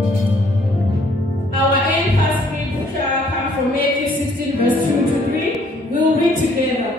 Our anchor scripture comes from Matthew 16, verse 2 to 3. We'll read together.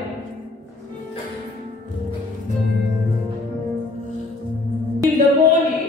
In the morning,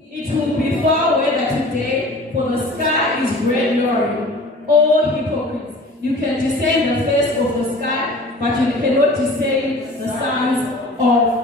it will be foul weather today, for the sky is red lowering. O hypocrites, you can discern the face of the sky, but you cannot discern the signs of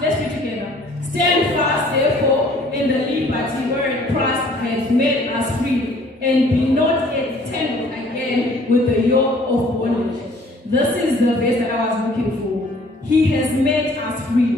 Let's read together. Stand fast, therefore, in the liberty wherein Christ has made us free, and be not entangled again with the yoke of bondage. This is the verse that I was looking for. He has made us free.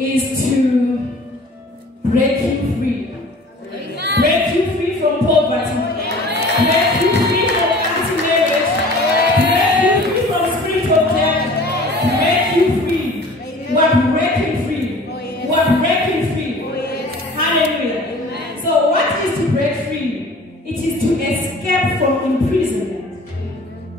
Is to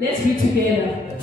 Let's read together.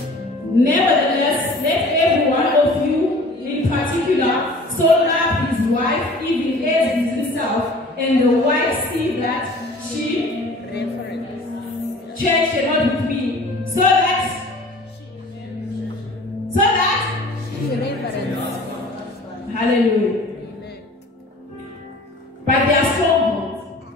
Nevertheless, let every one of you in particular so love his wife even as himself, and the wife see that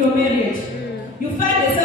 in your marriage. Mm. You find yourself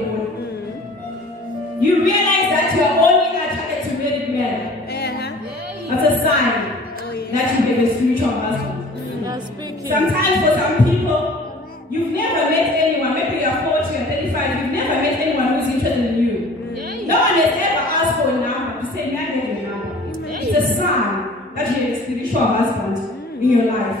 in your life.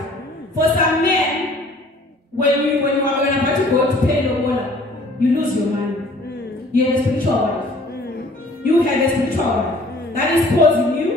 For some men, when you when you are when about to go to pay the water, you lose your money. You have a spiritual wife. You have a spiritual wife. That is causing you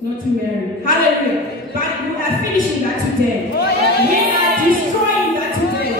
not to marry. Hallelujah. But you are finishing that today. oh We are destroying that today.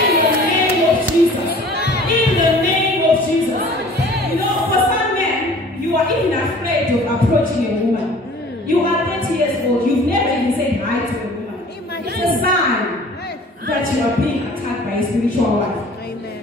In the name of Jesus. In the name of Jesus. You know, for some men, you are even afraid of approaching a woman. You are 30 years old. You've never even said hi to a woman. It's a sign that you are being attacked by a spiritual wife.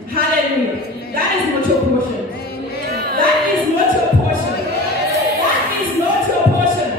Hallelujah. That is not your portion. That is not your portion. That is not your portion.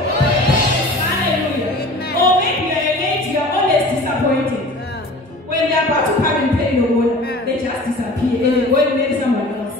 Hallelujah. Or maybe you're lady, you're always disappointed. When they're about to come and pay your water, they just disappear and they go and marry someone else.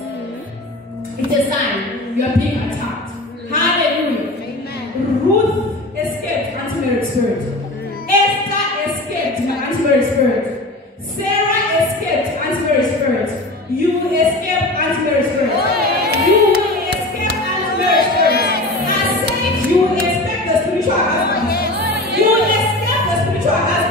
It's a sign you are being attacked. Hallelujah. Amen. Ruth escaped anti-marriage spirit.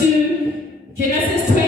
to Genesis 12.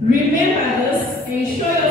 Remember this and show your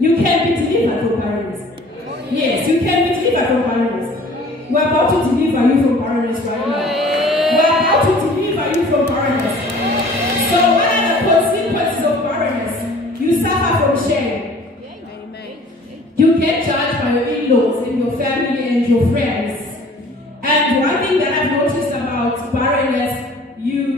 You can be delivered from barrenness. Yes, you can be delivered from barrenness. We're about to deliver you from barrenness right now. We're about to deliver you from barrenness. So what are the consequences of barrenness? You suffer from shame. You get judged by your in-laws and your family and your friends.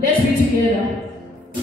Let's read together.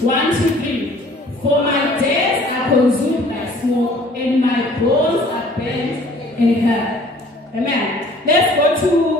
One, two, three. For my days are consumed like smoke, and my bones are bent in hell. Amen. Let's go to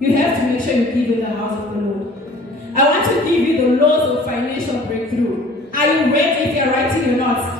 You have to make sure you give in the house of the Lord. I want to give you the laws of financial breakthrough. Are you ready if you're writing or not?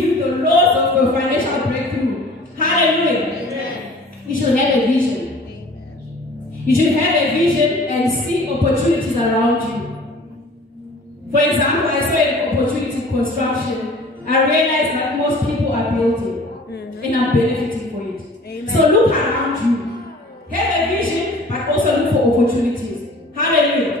opportunities. Hallelujah.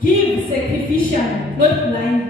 Give sacrificially, not blindly.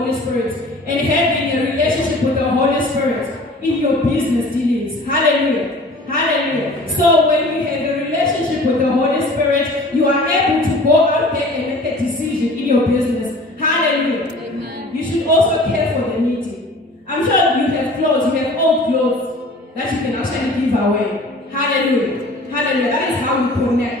give away. Hallelujah. Hallelujah. That is how we connect.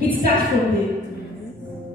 It starts from there.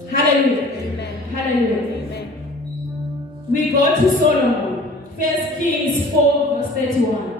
Hallelujah. Amen. Hallelujah. Amen. We go to Solomon. First Kings 4, verse 31.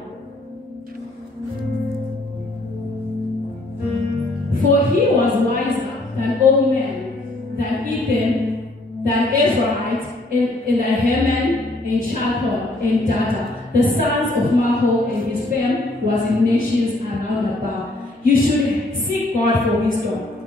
For he was wiser than all men, than Ethan, than Ezrahite, and, and than Heman, and Chalcol, and Darda, the sons of Mahol, and his fame was in nations around about. You should seek God for wisdom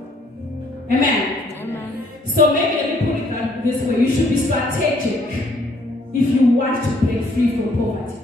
Amen. Amen. So maybe let me put it this way. You should be strategic if you want to break free from poverty.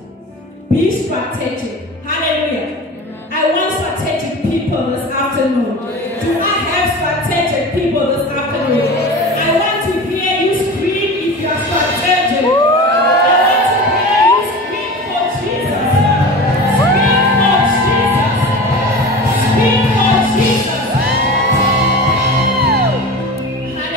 Be strategic. Hallelujah. Amen. I want strategic people this afternoon. Oh, yeah. Do I have strategic people?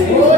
Amen.